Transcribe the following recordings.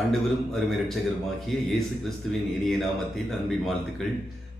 ஆண்டவரும் அருமை ரட்சகருமாகிய இயேசு கிறிஸ்துவின் இனிய நாமத்தில் அன்பின் வாழ்த்துக்கள்.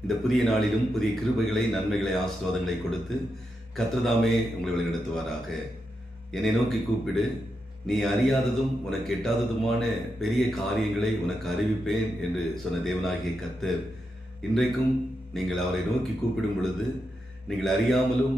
இந்த புதிய நாளிலும் புதிய கிருபைகளை நன்மைகளை ஆசீர்வாதங்களை கொடுத்து கத்திரதாமே உங்களை வழிநடத்துவாராக. என்னை நோக்கி கூப்பிடு. நீ அறியாததும் உனக்கு எட்டாததுமான பெரிய காரியங்களை உனக்கு அறிவிப்பேன் என்று சொன்ன தேவனாகிய கத்தர் இன்றைக்கும் நீங்கள் அவரை நோக்கி கூப்பிடும் பொழுது நீங்கள் அறியாமலும்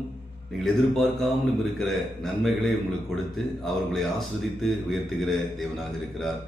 நீங்கள் எதிர்பார்க்காமலும் இருக்கிற நன்மைகளை உங்களுக்கு கொடுத்து அவர் உங்களை ஆஸ்வதித்து உயர்த்துகிற தேவனாக இருக்கிறார்.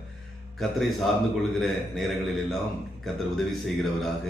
கத்தரை சார்ந்து கொள்கிற நேரங்களில் எல்லாம் கத்தர் உதவி செய்கிறவராக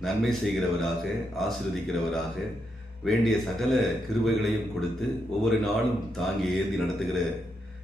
நன்மை செய்கிறவராக ஆசிர்வதிக்கிறவராக வேண்டிய சகல கிருபைகளையும் கொடுத்து ஒவ்வொரு நாளும் தாங்கி ஏந்தி நடத்துகிற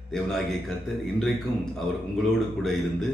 தேவனாகிய கர்த்தர் இன்றைக்கும் அவர் உங்களோடு கூட இருந்து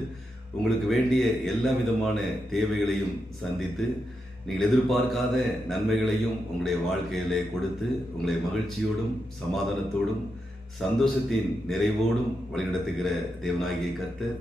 உங்களுக்கு வேண்டிய எல்லா விதமான தேவைகளையும் சந்தித்து நீங்கள் எதிர்பார்க்காத நன்மைகளையும் உங்களுடைய வாழ்க்கையிலே கொடுத்து உங்களை மகிழ்ச்சியோடும் சமாதானத்தோடும் சந்தோஷத்தின் நிறைவோடும் வழிநடத்துகிற தேவனாகிய கர்த்தர்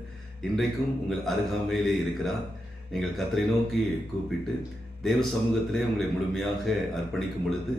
இன்றைக்கும் உங்கள் அருகாமையிலே இருக்கிறார். நீங்கள் கத்தரை நோக்கி கூப்பிட்டு தேவ சமூகத்திலே உங்களை முழுமையாக அர்ப்பணிக்கும் பொழுது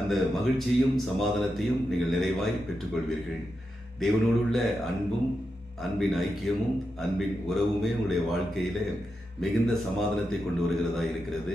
அந்த மகிழ்ச்சியும் சமாதானத்தையும் நீங்கள் நிறைவாய் பெற்றுக்கொள்வீர்கள். தேவனோடு உள்ள அன்பும் அன்பின் ஐக்கியமும் அன்பின் உறவுமே உங்களுடைய வாழ்க்கையில மிகுந்த சமாதானத்தை கொண்டு வருகிறதா இருக்கிறது.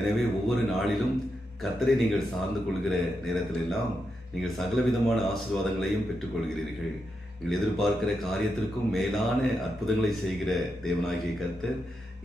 எனவே ஒவ்வொரு நாளிலும் கத்தரை நீங்கள் சார்ந்து கொள்கிற நேரத்திலெல்லாம் நீங்கள் சகலவிதமான ஆசீர்வாதங்களையும் பெற்றுக்கொள்கிறீர்கள். நீங்கள் எதிர்பார்க்கிற காரியத்திற்கும் மேலான அற்புதங்களை செய்கிற தேவனாகிய கர்த்தர்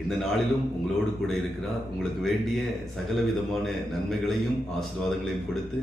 இந்த நாளிலும் உங்களோடு கூட இருக்கிறார். உங்களுக்கு வேண்டிய சகல விதமான நன்மைகளையும் ஆசீர்வாதங்களையும் கொடுத்து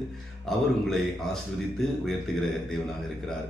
அவர் உங்களை ஆசிர்வதித்து உயர்த்துகிற தேவனாக இருக்கிறார்.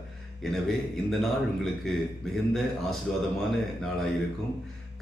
எனவே இந்த நாள் உங்களுக்கு மிகுந்த ஆசீர்வாதமான நாளாயிருக்கும்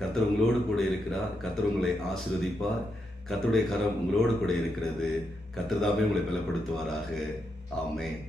கர்த்தர் உங்களோடு கூட இருக்கிறார். கர்த்தர் உங்களை ஆசீர்வதிப்பார். கர்த்தருடைய கரம் உங்களோடு கூட இருக்கிறது. கர்த்தர் தாமே உங்களை பலப்படுத்துவாராக. ஆமேன்.